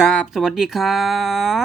กราบสวัสดีครั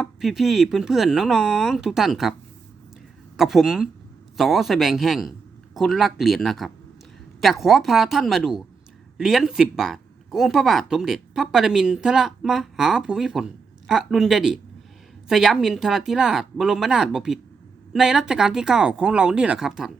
บ พี่ๆเพื่อนๆน้องๆ ทุกท่านครับ กับผมสอแสบงแห้งคนรักเหรียญนะครับ จะขอพาท่านมาดูเหรียญสิบบาทององค์พระบาทสมเด็จ พระปรมินทรมหาภูมิพลอดุลยเดชสยามมินทรธิราช บรมนาถบพิตรในรัชกาลที่เก้าของเรานี่แหละครับท่าน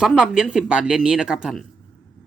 สำหรับเหรียญสิบบาทเหรียญนี้นะครับท่าน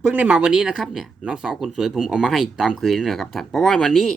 เพิ่งได้มาวันนี้นะครับเนี่ยน้องสาวคนสวยผมเอามาให้ตามเคยนี่แหละครับท่านเพราะว่าวันนี้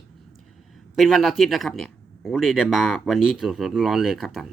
เป็นวันอาทิตย์นะครับเนี่ยโอ้เลยได้มาวันนี้สดๆร้อนเลยครับท่าน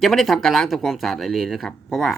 จะไม่ได้ทำการล้างทำความสะอาดอะไรเลยนะครับ เพราะว่า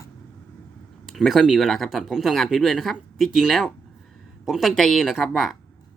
ไม่ค่อยมีเวลาครับท่านผมทำงานไปด้วยนะครับ ที่จริงแล้ว ผมตั้งใจเองแหละครับ ว่า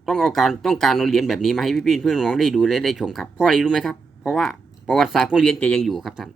ต้องเอาการต้องการเอาเหรียญแบบนี้มาให้พี่ๆเพื่อนน้องได้ดูและได้ชมครับเพราะอะไรรู้ไหมครับ เพราะว่าประวัติศาสตร์ของเหรียญจะยังอยู่ครับท่าน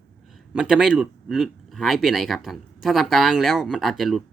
มันจะไม่หลุดหลุดหายไปไหนครับท่านถ้าทำการล้างแล้วมันอาจจะหลุด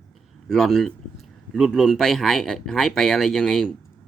หล่อนหลุดหล่นไปหายหายไปอะไรยังไง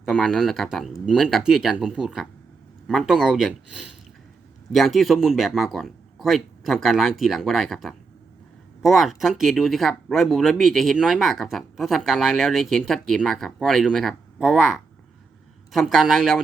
ประมาณนั้นแหละครับท่านเหมือนกับที่อาจารย์ผมพูดครับ มันต้องเอาอย่าง อย่างที่สมบูรณ์แบบมาก่อน ค่อยทำการล้างทีหลังก็ได้ครับท่านเพราะว่าสังเกตดูสิครับรอยบุบรอยบี้จะเห็นน้อยมากครับท่านถ้าทำการล้างแล้วจะเห็นชัดเจนมากครับเพราะอะไรรู้ไหมครับ เพราะว่าทำการล้างแล้ว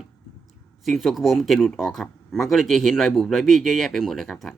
สิ่งสกปรกมันจะหลุดออกครับ มันก็เลยจะเห็นรอยบุบรอยบี้เยอะแยะไปหมดเลยครับท่าน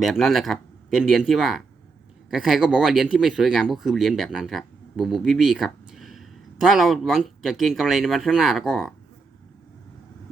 แบบนั้นแหละครับ เป็นเหรียญที่ว่าใครๆก็บอกว่าเหรียญที่ไม่สวยงามก็คือเหรียญแบบนั้นครับบุบบุบบี้บี้ครับ ถ้าเราหวังจะเก็งกำไรในวันข้างหน้าแล้วก็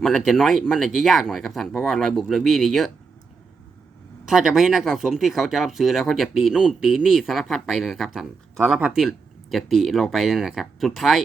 มันอาจจะน้อย มันอาจจะยากหน่อยครับท่านเพราะว่ารอยบุบรอยบี้นี่เยอะ ถ้าจะไม่ให้นักสะสมที่เขาจะรับซื้อแล้วเขาจะตีนู่นตีนี่สารพัดไปเลยครับท่านสารพัดที่จะตีเราไปนั่นแหละครับ สุดท้าย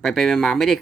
ไปไปมาไม่ได้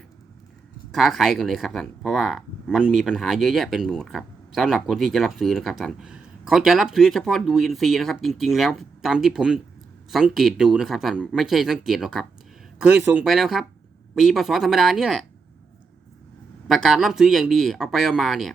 ค้าขายกันเลยครับท่านเพราะว่ามันมีปัญหาเยอะแยะเป็นหมดครับสำหรับคนที่จะรับซื้อนะครับท่านเขาจะรับซื้อเฉพาะดูอินซีนะครับ จริง ๆ แล้วตามที่ผมสังเกตดูนะครับท่านไม่ใช่สังเกตหรอกครับ เคยส่งไปแล้วครับ ปีพศธรรมดานี่แหละ ประกาศรับซื้ออย่างดี เอาไปเอามาเนี่ย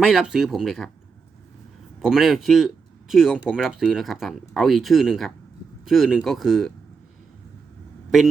ไม่รับซื้อผมเลยครับ ผมไม่ได้ชื่อ ชื่อของผมไม่รับซื้อนะครับท่านเอาอีกชื่อหนึ่งครับ ชื่อหนึ่งก็คือ เป็น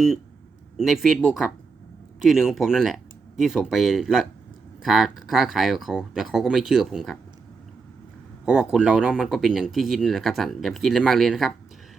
ใน Facebook ครับ ชื่อหนึ่งของผมนั่นแหละ ที่ส่งไปละค้าค้าขายกับเขา แต่เขาก็ไม่เชื่อผมครับ เพราะว่าคนเราเนาะมันก็เป็นอย่างที่คิดนั่นแหละครับท่านอย่าไปคิดเลยมากเลยนะครับ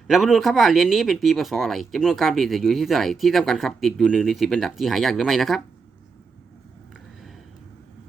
เรามาดูครับว่าเหรียญนี้เป็นปีพศอะไรจำนวนการผลิตอยู่ที่เท่าไหร่ที่สำคัญครับติดอยู่หนึ่งในสิบอันดับที่หายากหรือไม่นะครับ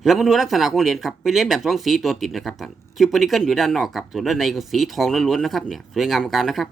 เรามาดูลักษณะของเหรียญครับเป็นเหรียญแบบสองสีตัวติดนะครับท่านคิวปนิเกิลอยู่ด้านนอกครับส่วนด้านในก็สีทองล้วนๆนะครับเนี่ยสวยงามมือนกันนะครับ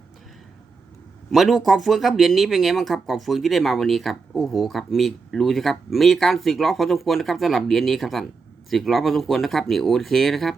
มาดูขอบเฟืองครับเหรียญนี้เป็นไงบ้างครับขอบเฟืองที่ได้มาวันนี้ครับโอ้โหครับมีรู้สิครับมีการสึกล้อพอสมควรนะครับสำหรับเหรียญนี้ครับท่านสึกล้อพอสมควรนะครับนี่โอเคนะครับ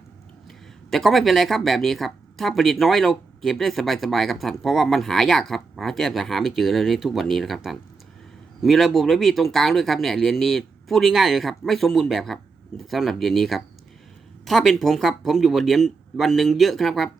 แต่ก็ไม่เป็นไรครับแบบนี้ครับถ้าผลิตน้อยเราเก็บได้สบายๆครับท่านเพราะว่ามันหายากครับหาแจ้แต่หาไม่เจอเลยในทุกวันนี้นะครับท่านมีระบบระบีตรงกลางด้วยครับเนี่ยเหรียญนี้พูดง่ายๆเลยครับไม่สมบูรณ์แบบครับ สำหรับเหรียญนี้ครับ ถ้าเป็นผมครับ ผมอยู่บนเหรียญวันหนึ่งเยอะครับครับ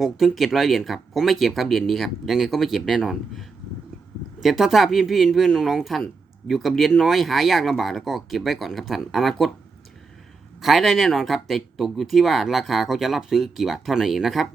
หกถึงเจ็ดร้อยเหรียญครับ ผมไม่เก็บครับเหรียญนี้ครับ ยังไงก็ไม่เก็บแน่นอนแต่ถ้าถ้าพี่พี่เพื่อนน้องๆท่าน อยู่กับเหรียญน้อยหายากลำบากแล้วก็เก็บไว้ก่อนครับท่าน อนาคต ขายได้แน่นอนครับ แต่ตกอยู่ที่ว่าราคาเขาจะรับซื้อกี่บาทเท่านั้นเองนะครับ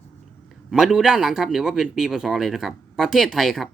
มาดูด้านหลังครับเนี่ยว่าเป็นปีพศเลยนะครับ ประเทศไทยครับ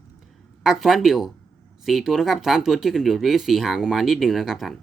อักษรเบลสี่ตัวนะครับสามตัวที่กันอยู่หรือสี่ห่างออกมานิดหนึ่งนะครับท่าน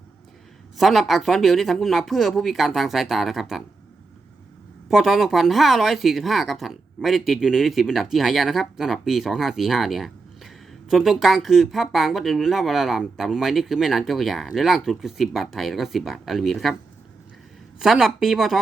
สำหรับอักษรเบลที่ทำขึ้นมาเพื่อผู้พิการทางสายตานะครับท่านพศ2545ครับท่านไม่ได้ติดอยู่ในสิบอันดับที่หายากนะครับสำหรับปี 2545 เนี่ย ส่วนตรงกลางคือพระปางวัดอรุณราชวรารามต่ำลงมานี่คือแม่น้ำเจ้าพระยาและล่างสุดคือ 10 บาทไทยแล้วก็ 10 บาทอาราบีนะครับสำหรับปีพศ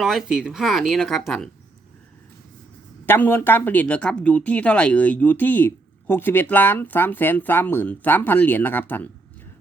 2545 นี้นะครับท่านจำนวนการผลิตนะครับอยู่ที่เท่าไหร่เอ่ยอยู่ที่ 61ล้าน3แสน3หมื่น3พันเหรียญนะครับท่าน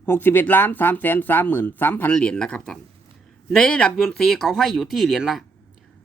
หกสิบเอ็ดล้านสามแสนสามหมื่นสามพันเหรียญนะครับท่านในระดับยนซีเขาให้อยู่ที่เหรียญละ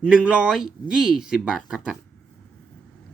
หนึ่งร้อยยี่สิบาทครับท่าน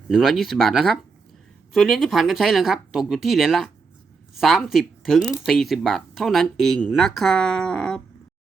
หนึ่งร้อยี่สิบาทนะครับ ส่วนเหรียญที่ผ่านการใช้นะครับ ตกอยู่ที่เหรียญละสามสิบถึงสี่สิบบาท เท่านั้นเองนะครับ